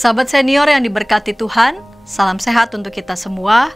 Sahabat senior yang diberkati Tuhan, salam sehat untuk kita semua.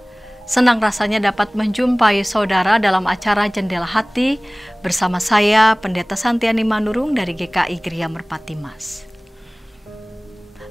Senang rasanya dapat menjumpai saudara dalam acara Jendela Hati bersama saya, Pendeta Santiani Manurung dari GKI Geria Merpati Mas.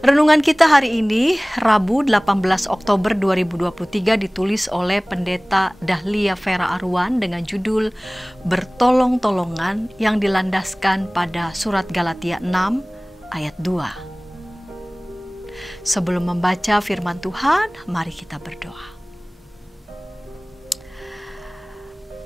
Renungan kita hari ini, Rabu 18 Oktober 2023 ditulis oleh Pendeta Dahlia Vera Arwan dengan judul Bertolong-tolongan yang dilandaskan pada surat Galatia 6 ayat 2. Sebelum membaca firman Tuhan, mari kita berdoa.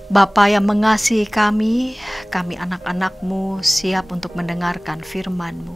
Bapa yang mengasihi kami, kami anak-anakmu siap untuk mendengarkan firman-Mu.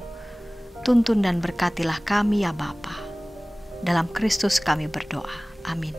Tuntun dan berkatilah kami ya Bapa. Dalam Kristus kami berdoa. Amin.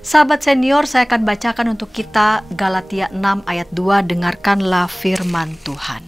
Sahabat senior, saya akan bacakan untuk kita Galatia 6 ayat 2, dengarkanlah firman Tuhan.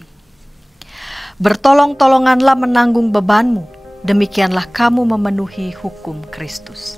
Bertolong-tolonganlah menanggung bebanmu, demikianlah kamu memenuhi hukum Kristus.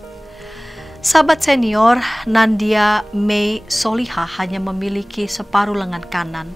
Sahabat senior, Nandia Mei Soliha hanya memiliki separuh lengan kanan,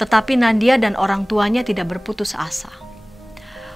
tetapi Nandia dan orang tuanya tidak berputus asa.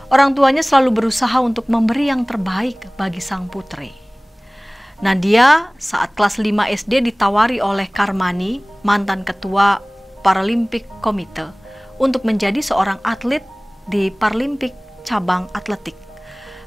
Orang tuanya selalu berusaha untuk memberi yang terbaik bagi sang putri. Nandia saat kelas 5 SD ditawari oleh Karmani, mantan ketua Paralimpik Komite, untuk menjadi seorang atlet di Paralimpik cabang atletik.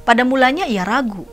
Pada mulanya ia ragu,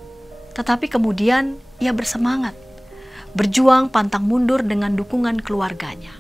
tetapi kemudian ia bersemangat, berjuang pantang mundur dengan dukungan keluarganya.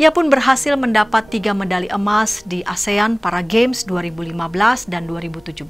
Ia pun berhasil mendapat tiga medali emas di ASEAN Para Games 2015 dan 2017.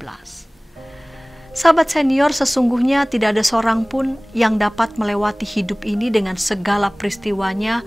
Sahabat senior, sesungguhnya tidak ada seorang pun yang dapat melewati hidup ini dengan segala peristiwanya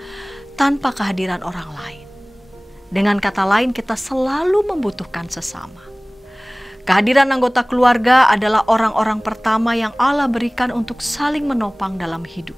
tanpa kehadiran orang lain. Dengan kata lain, kita selalu membutuhkan sesama. Kehadiran anggota keluarga adalah orang-orang pertama yang Allah berikan untuk saling menopang dalam hidup.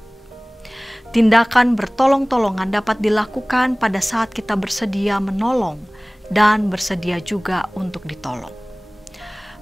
Tindakan bertolong-tolongan dapat dilakukan pada saat kita bersedia menolong dan bersedia juga untuk ditolong.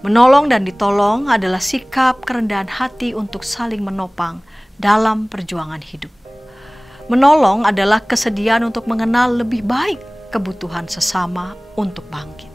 Menolong dan ditolong adalah sikap kerendahan hati untuk saling menopang dalam perjuangan hidup. Menolong adalah kesediaan untuk mengenal lebih baik kebutuhan sesama untuk bangkit.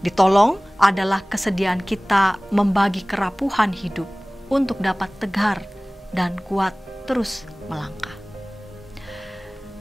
Ditolong adalah kesediaan kita membagi kerapuhan hidup untuk dapat tegar dan kuat terus melangkah.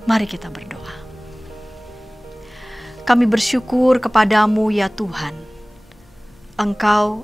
Mari kita berdoa. Kami bersyukur kepadamu ya Tuhan. Engkau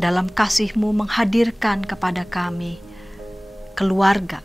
dalam kasih-Mu menghadirkan kepada kami keluarga,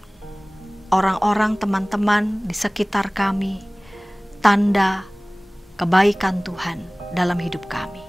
orang-orang teman-teman di sekitar kami, tanda kebaikan Tuhan dalam hidup kami.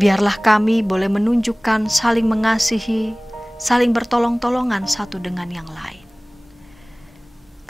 Biarlah kami boleh menunjukkan saling mengasihi, saling bertolong-tolongan satu dengan yang lain.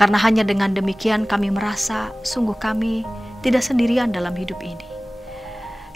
Karena hanya dengan demikian kami merasa sungguh kami tidak sendirian dalam hidup ini.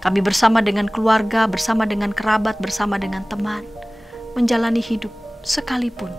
Kami bersama dengan keluarga, bersama dengan kerabat, bersama dengan teman, menjalani hidup sekalipun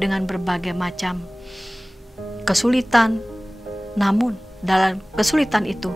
dengan berbagai macam kesulitan, namun dalam kesulitan itu,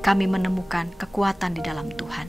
kami menemukan kekuatan di dalam Tuhan.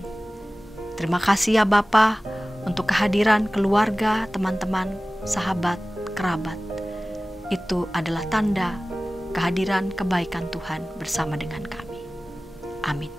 Terima kasih ya Bapa untuk kehadiran keluarga, teman-teman, sahabat, kerabat. Itu adalah tanda kehadiran kebaikan Tuhan bersama dengan kami. Amin.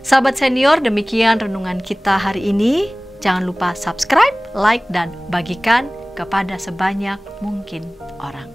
Sahabat senior, demikian renungan kita hari ini. Jangan lupa subscribe, like, dan bagikan kepada sebanyak mungkin orang.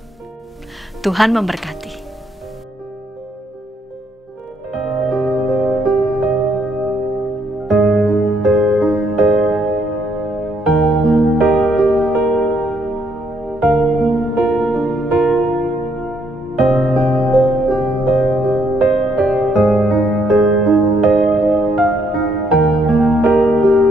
Tuhan memberkati.